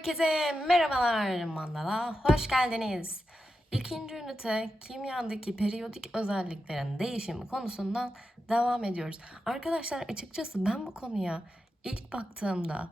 Herkese merhabalar Mandala, hoş geldiniz. İkinci ünite kimyadaki periyodik özelliklerin değişimi konusundan devam ediyoruz. Arkadaşlar açıkçası ben bu konuya ilk baktığımda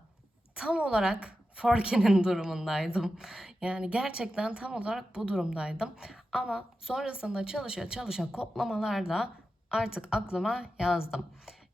tam olarak Forke'nin durumundaydım. Yani gerçekten tam olarak bu durumdaydım. Ama sonrasında çalışa çalışa kodlamalarla artık aklıma yazdım.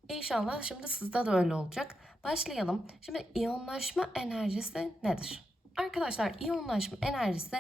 İnşallah şimdi sizde de öyle olacak. Başlayalım. Şimdi iyonlaşma enerjisi nedir? Arkadaşlar iyonlaşma enerjisi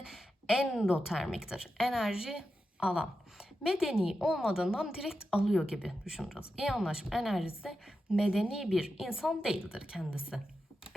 endotermiktir. Enerji alan. Medeni olmadığından direkt alıyor gibi düşüneceğiz. İyonlaşma enerjisi medeni bir insan değildir kendisi.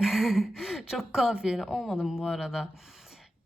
Çok kafiyeli olmadım bu arada.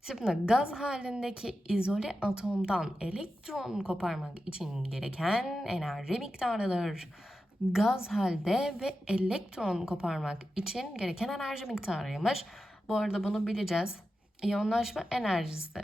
Şimdi gaz halindeki izole atomdan elektron koparmak için gereken enerji miktarıdır. Gaz halde ve elektron koparmak için gereken enerji miktarıymış. Bu arada bunu bileceğiz. İyonlaşma enerjisi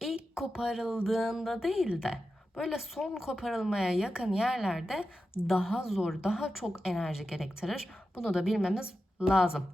ilk koparıldığında değil de böyle son koparılmaya yakın yerlerde daha zor, daha çok enerji gerektirir. Bunu da bilmemiz lazım.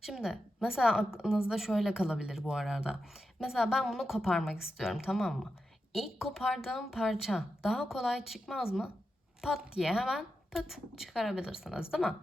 Şimdi mesela aklınızda şöyle kalabilir bu arada. Mesela ben bunu koparmak istiyorum tamam mı? İlk kopardığım parça daha kolay çıkmaz mı? Pat diye hemen pıt çıkarabilirsiniz değil mi?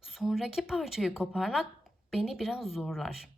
Sonraki parçayı koparmak beni biraz zorlar.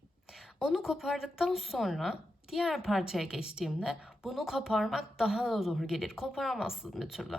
Onu kopardıktan sonra diğer parçaya geçtiğimde bunu koparmak daha da zor gelir. Koparamazsınız bir türlü.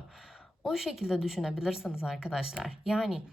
O şekilde düşünebilirsiniz arkadaşlar. Yani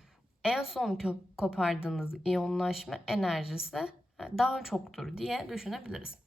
en son kopardığınız iyonlaşma enerjisi daha çoktur diye düşünebiliriz.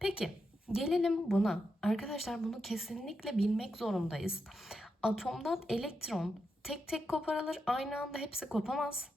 Peki gelelim buna. Arkadaşlar bunu kesinlikle bilmek zorundayız. Atomdan elektron tek tek koparılır. Aynı anda hepsi kopamaz.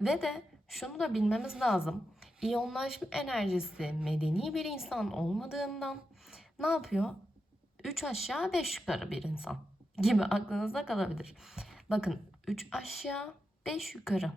Ve de şunu da bilmemiz lazım. İyonlaşma enerjisi medeni bir insan olmadığından ne yapıyor? 3 aşağı 5 yukarı bir insan gibi aklınızda kalabilir. Bakın 3 aşağı 5 yukarı.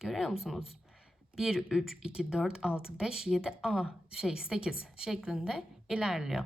Görüyor musunuz? 1, 3, 2, 4, 6, 5, 7, A şey 8 şeklinde ilerliyor.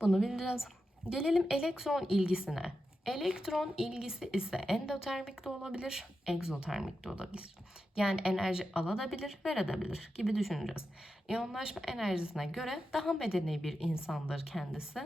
Bunu bileceğiz. Gelelim elektron ilgisine. Elektron ilgisi ise endotermik de olabilir, egzotermik de olabilir. Yani enerji alabilir, verebilir gibi düşüneceğiz. İyonlaşma enerjisine göre daha medeni bir insandır kendisi.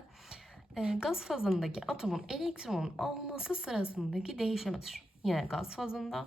E, gaz fazındaki atomun elektron alması sırasındaki değişimidir. Yine gaz fazında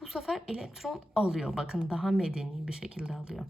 bu sefer elektron alıyor. Bakın daha medeni bir şekilde alıyor.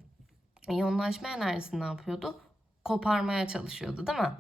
İyonlaşma enerjisi ne yapıyordu? Koparmaya çalışıyordu değil mi?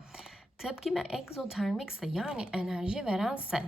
Tepkime egzotermikse yani enerji verense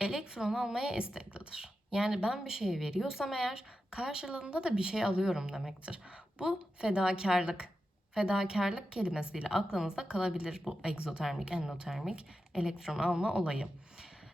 elektron almaya isteklidir. Yani ben bir şey veriyorsam eğer karşılığında da bir şey alıyorum demektir. Bu fedakarlık. Fedakarlık kelimesiyle aklınızda kalabilir bu egzotermik, endotermik elektron alma olayı.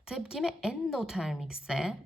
Tepkime endotermik ise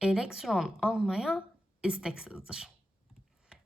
elektron almaya isteksizdir.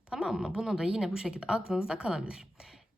Tamam mı? Bunu da yine bu şekilde aklınızda kalabilir.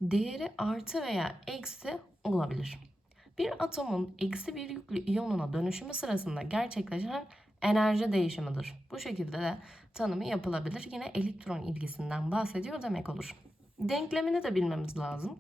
Değeri artı veya eksi olabilir. Bir atomun eksi bir yüklü iyonuna dönüşümü sırasında gerçekleşen enerji değişimidir. Bu şekilde de tanımı yapılabilir. Yine elektron ilgisinden bahsediyor demek olur. Denklemini de bilmemiz lazım.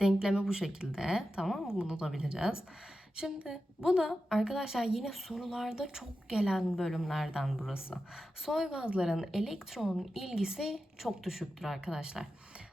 Denklemi bu şekilde. Tamam mı? Bunu da bileceğiz. Şimdi bu da arkadaşlar yine sorularda çok gelen bölümlerden burası. Soy gazların elektron ilgisi çok düşüktür arkadaşlar.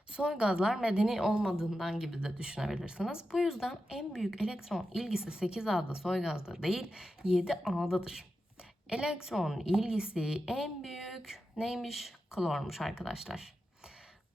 Soy gazlar medeni olmadığından gibi de düşünebilirsiniz. Bu yüzden en büyük elektron ilgisi 8A'da soy gazda değil 7A'dadır. Elektron ilgisi en büyük neymiş? Klormuş arkadaşlar.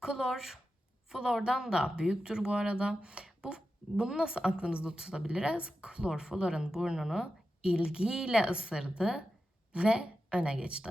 Klor flordan da büyüktür bu arada. Bu bunu nasıl aklınızda tutabiliriz? Klor florun burnunu ilgiyle ısırdı ve öne geçti.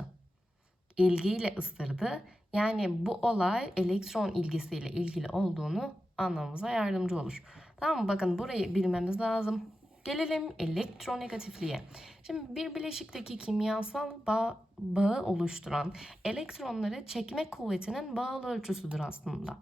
İlgiyle ısırdı. Yani bu olay elektron ilgisiyle ilgili olduğunu anlamamıza yardımcı olur. Tamam mı? Bakın burayı bilmemiz lazım. Gelelim elektronegatifliğe. Şimdi bir bileşikteki kimyasal bağ, bağı oluşturan elektronları çekme kuvvetinin bağlı ölçüsüdür aslında.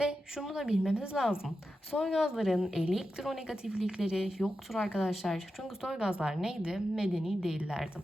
Ve şunu da bilmemiz lazım. Soy gazların elektronegatiflikleri yoktur arkadaşlar. Çünkü soy gazlar neydi? Medeni değillerdi.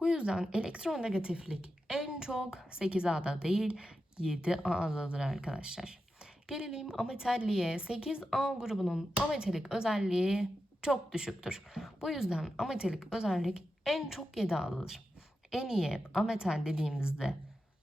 Bu yüzden elektronegatiflik en çok 8A'da değil 7A'dadır arkadaşlar. Gelelim ametalliğe. 8A grubunun ametalik özelliği çok düşüktür. Bu yüzden ametalik özellik en çok 7A'dadır. En iyi ametal dediğimizde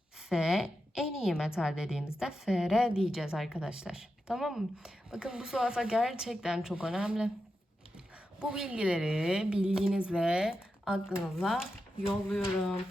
F en iyi metal dediğimizde Fr diyeceğiz arkadaşlar. Tamam mı? Bakın bu sorular gerçekten çok önemli. Bu bilgileri bilginizle aklınıza yolluyorum.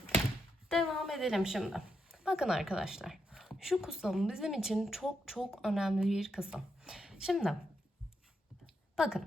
Devam edelim şimdi. Bakın arkadaşlar. Şu kısım bizim için çok çok önemli bir kısım. Şimdi bakın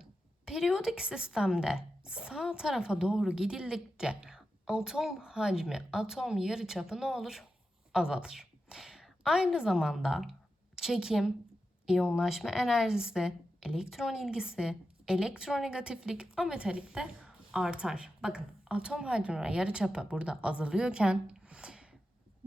periyodik sistemde sağ tarafa doğru gidildikçe atom hacmi, atom yarıçapı ne olur? Azalır. Aynı zamanda çekim, iyonlaşma enerjisi, elektron ilgisi, elektronegatiflik, ametalik de artar. Bakın atom hacmi ve yarıçapı burada azalıyorken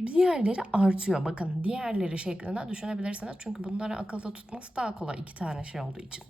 diğerleri artıyor. Bakın diğerleri şeklinde düşünebilirsiniz. Çünkü bunları akılda tutması daha kolay iki tane şey olduğu için.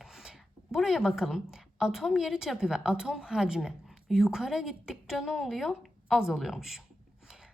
Buraya bakalım. Atom yarıçapı ve atom hacmi yukarı gittikçe ne oluyor? Azalıyormuş.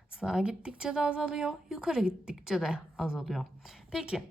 Sağa gittikçe de azalıyor, yukarı gittikçe de azalıyor. Peki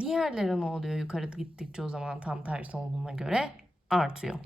diğerleri ne oluyor yukarı gittikçe o zaman tam tersi olduğuna göre artıyor.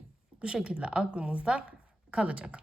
Bu şekilde aklımızda kalacak.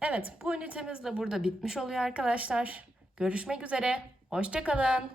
Evet bu ünitemiz de burada bitmiş oluyor arkadaşlar. Görüşmek üzere. Hoşçakalın.